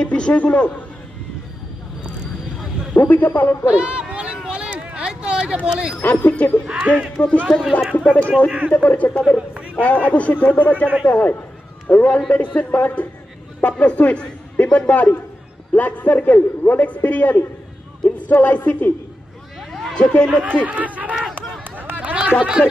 যে বিষয়গুলো ভূমিকা পালন করে। আর্থিক যে প্রতিষ্ঠানগুলো আর্থিকভাবে সহযোগিতা করেছে তাদের অবশ্যই ধন্যবাদ জানাতে হয়। Royal medicine mart Pabna sweets বিমান বাড়ি black circle Rolex biryani install ICT JK electric